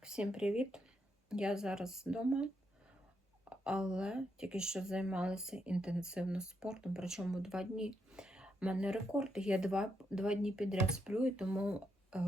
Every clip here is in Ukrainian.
Так, всім привіт. Я зараз вдома, але тільки що займалася інтенсивно спортом, причому два дні. У мене рекорд, я два, два дні підряд сплю, і тому е,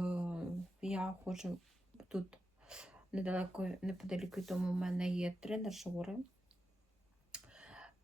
я ходжу тут недалеко, неподалік тому в мене є тренажери.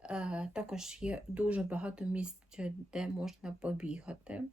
Е, також є дуже багато місць, де можна побігати.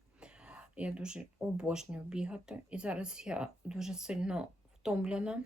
Я дуже обожнюю бігати. І зараз я дуже сильно втомлена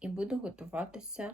і буду готуватися,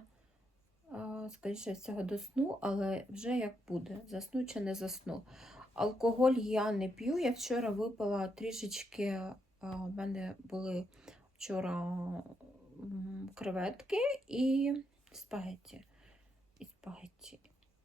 скоріше всього, до сну, але вже як буде, засну чи не засну. Алкоголь я не п'ю. Я вчора випила трішечки, в мене були вчора креветки і спагетті. І спагетті.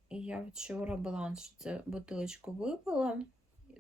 І я вчора бланш, це бутилочку випила,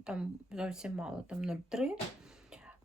там зовсім мало, там 0,3.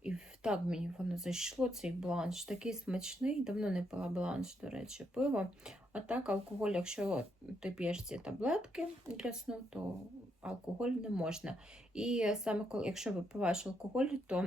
І так мені воно зайшло, цей бланш. Такий смачний, давно не пила бланш, до речі, пиво. А так, алкоголь, якщо ти п'єш ці таблетки для сну, то алкоголь не можна. І саме якщо випиваєш алкоголь, то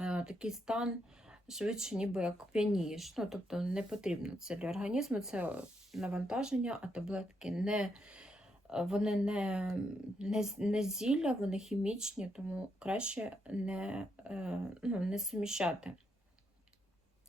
е, такий стан швидше, ніби як п'янієш. Ну, тобто не потрібно це для організму, це навантаження, а таблетки не. Вони не, не, не зілля, вони хімічні, тому краще не, е, ну, не суміщати.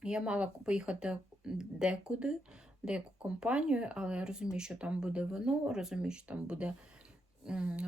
Я мала поїхати декуди, деяку компанію, але я розумію, що там буде вино, розумію, що там буде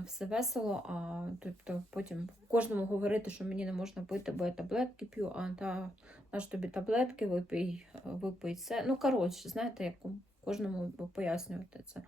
все весело, а тобто потім кожному говорити, що мені не можна пити, бо я таблетки п'ю, а та наш тобі таблетки, випий, випий це. Ну, коротше, знаєте, як кожному пояснювати це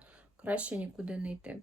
краще нікуди не йти.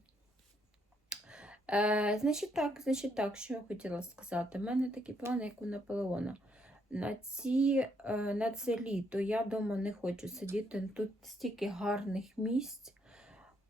Е, Значить так, значить так, що я хотіла сказати. У мене такі плани, як у Наполеона. На ці, е, на це літо я вдома не хочу сидіти. Тут стільки гарних місць.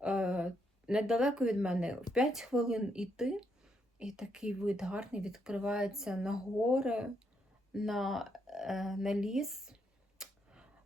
Е, Недалеко від мене в 5 хвилин іти, і такий вид гарний відкривається на гори, на, е, на ліс.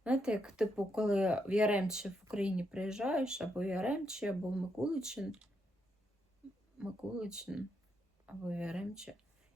Знаєте, як типу, коли в Яремче в Україні приїжджаєш, або в Яремче, або в Микуличин, Микуличин, або в Яремче,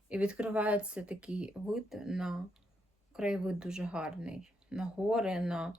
і відкривається такий вид на краєвид дуже гарний. На гори, на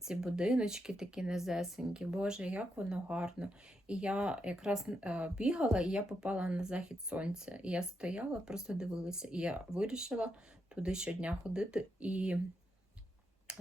ці будиночки такі незесенькі. Боже, як воно гарно. І я якраз е, бігала, і я попала на захід сонця. І я стояла, просто дивилася. І я вирішила туди щодня ходити. і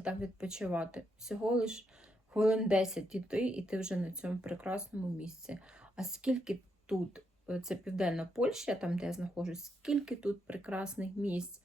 там відпочивати. Всього лиш хвилин 10 іти, і ти вже на цьому прекрасному місці. А скільки тут, е, це Південна Польща, там, де я знаходжусь, скільки тут прекрасних місць.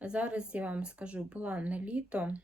Зараз я вам скажу план на літо.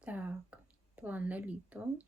Так, план на літо.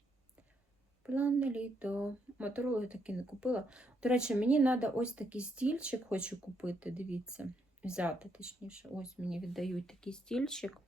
План на літо. Моторолу таки не купила. До речі, мені треба ось такий стільчик, хочу купити, дивіться, взяти, точніше, ось мені віддають такий стільчик.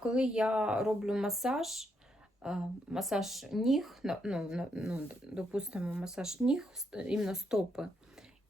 Коли я роблю масаж, масаж ніг, ну, ну, допустимо, масаж ніг, іменно стопи,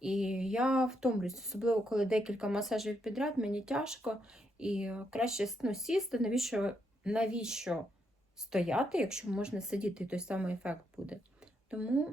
і я втомлююсь, особливо, коли декілька масажів підряд, мені тяжко, і краще ну, сісти, навіщо навіщо стояти, якщо можна сидіти, і той самий ефект буде. Тому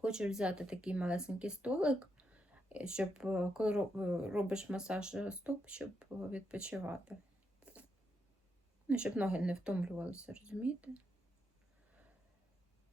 хочу взяти такий малесенький столик, щоб е, коли е, робиш масаж стоп, щоб відпочивати. Ну, щоб ноги не втомлювалися, розумієте?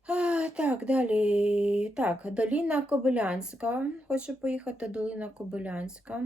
А, Так, далі. Так, Доліна Кобилянська. Хочу поїхати Долина Кобилянська.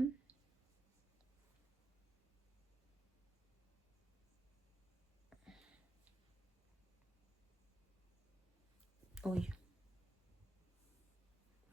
Ой,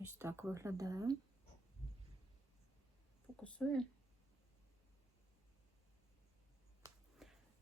ось так виглядає. Фокусує.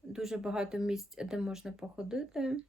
Дуже багато місць, де можна походити.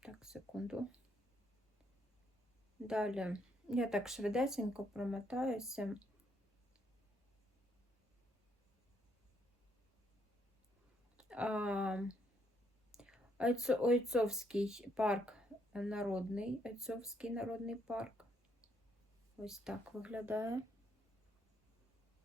Так, секунду. Далі я так швидесенько промотаюся. Ойцовський парк народний, Ойцовський народний парк. Ось так виглядає.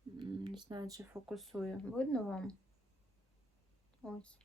Не знаю, чи фокусую. Видно вам? Ось.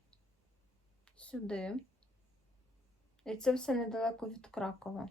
Сюди. І це все недалеко від Кракова.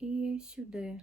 І сюди.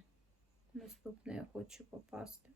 Наступне я хочу попасти.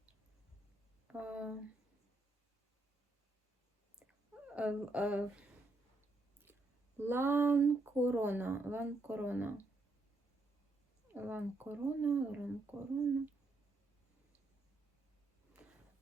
Е, е, Лан Корона. Лан Корона. Лан Корона, Лан Корона.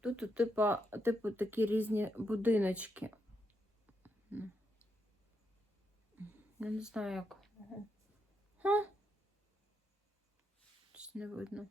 Тут, тут типа, типу такі різні будиночки. Я не знаю як. Ха? Щось не видно.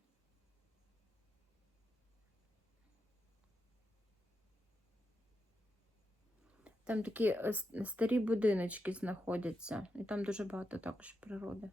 Там такі е, старі будиночки знаходяться. І там дуже багато також природи.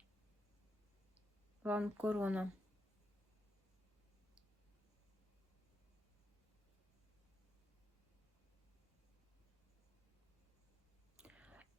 Лан Корона.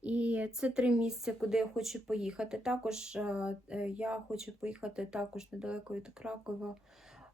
І це три місця, куди я хочу поїхати. Також е, е, я хочу поїхати також недалеко від Кракова.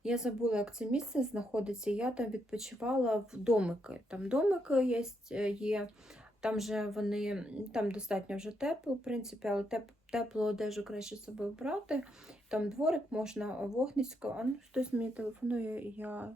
Я забула, як це місце знаходиться. Я там відпочивала в домики. Там домики є, е, є. Там же вони, там достатньо вже тепло, в принципі, але теп, теплу одежу краще з собою брати. Там дворик можна вогнисько. А ну хтось мені телефонує, я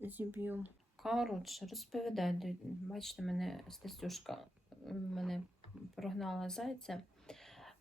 зіб'ю. Коротше, розповідай, бачите, мене Стасюшка мене прогнала зайця.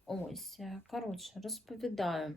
Ось, е, коротше, розповідаю.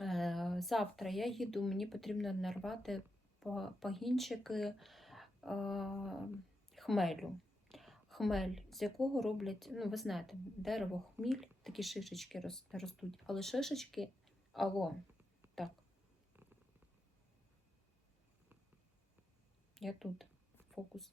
Е, Завтра я їду, мені потрібно нарвати пагінчики е, хмелю. Хмель, з якого роблять, ну, ви знаєте, дерево, хміль, такі шишечки ростуть. Але шишечки, алло, так. Я тут. Фокус.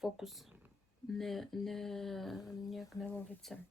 Фокус не, не, ніяк не ловиться.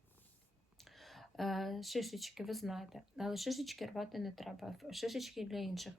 Е, Шишечки, ви знаєте, але шишечки рвати не треба. Шишечки для інших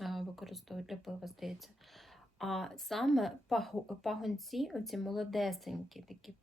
е, використовують для пива, здається. А саме пагонці, оці молодесенькі, такі,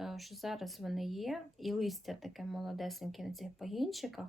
е, що зараз вони є, і листя таке молодесеньке на цих пагінчиках,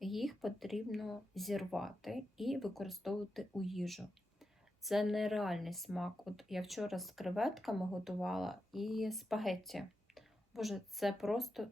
їх потрібно зірвати і використовувати у їжу. Це нереальний смак. От я вчора з креветками готувала і спагетті. Боже, це просто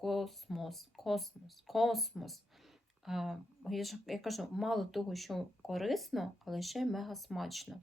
космос, космос, космос. Я ж я кажу, мало того, що корисно, але ще й мега смачно.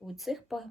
У цих па-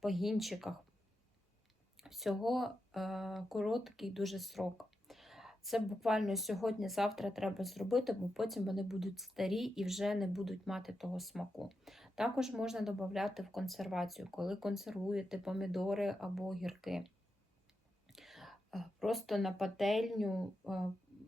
пагінчиках всього е, короткий дуже срок. Це буквально сьогодні-завтра треба зробити, бо потім вони будуть старі і вже не будуть мати того смаку. Також можна додати в консервацію, коли консервуєте помідори або огірки. Е, Просто на пательню е,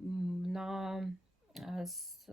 на, е, з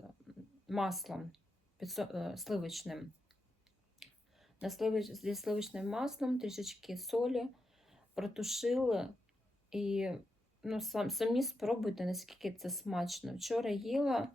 маслом сливочним. На сливич, зі сливочним маслом трішечки солі протушили і ну, сам, самі спробуйте, наскільки це смачно. Вчора їла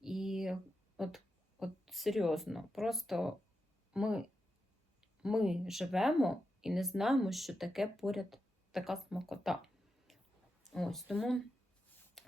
і от, от серйозно, просто ми, ми живемо і не знаємо, що таке поряд така смакота. Ось тому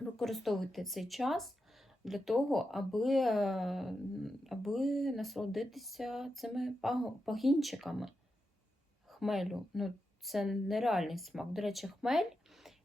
використовуйте цей час для того, аби, аби насолодитися цими пагінчиками хмелю. Ну, це нереальний смак. До речі, хмель,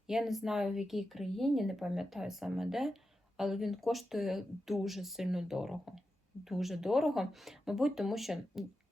я не знаю в якій країні, не пам'ятаю саме де, але він коштує дуже сильно дорого. Дуже дорого. Мабуть, тому що,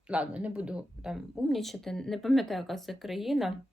ладно, не буду там умнічати, не пам'ятаю, яка це країна,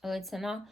але ціна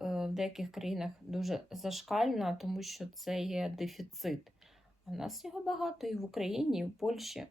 в деяких країнах дуже зашкальна, тому що це є дефіцит. В нас його багато і в Україні, і в Польщі.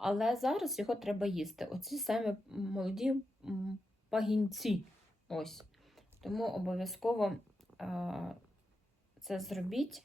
Але зараз його треба їсти. Оці саме молоді пагінці. Ось. Тому обов'язково це зробіть.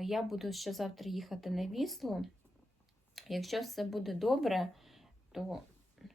Я буду ще завтра їхати на віслу. Якщо все буде добре, то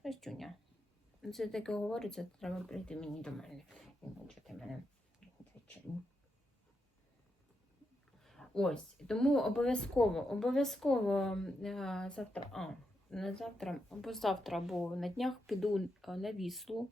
Настюня, це таке говориться, треба прийти мені до мене. Не мучити мене. Ось, тому обов'язково, обов'язково е, завтра, а, не завтра, або завтра, або на днях піду е, на віслу.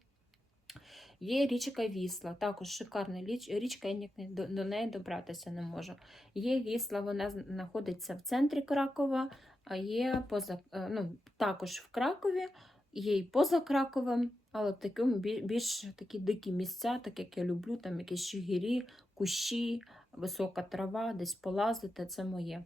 Є річка Вісла, також шикарна річ, річка, я ніяк до, неї добратися не можу. Є Вісла, вона знаходиться в центрі Кракова, а є поза, е, ну, також в Кракові, є і поза Краковом, але в більш такі дикі місця, так як я люблю, там якісь щигірі, кущі, висока трава, десь полазити, це моє.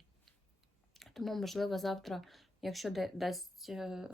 Тому, можливо, завтра, якщо дасть е,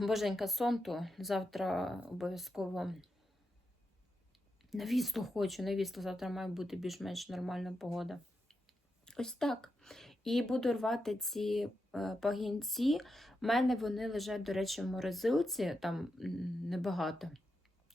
боженька сон, то завтра обов'язково на віслу хочу. На завтра має бути більш-менш нормальна погода. Ось так. І буду рвати ці пагінці. У мене вони лежать, до речі, в морозилці, там небагато.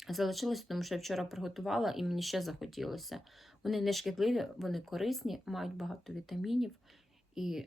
Залишилося, тому що я вчора приготувала і мені ще захотілося. Вони не шкідливі, вони корисні, мають багато вітамінів і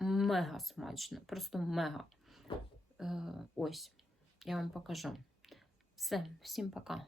мега смачно, просто мега. Е, ось, я вам покажу. Все, всім пока.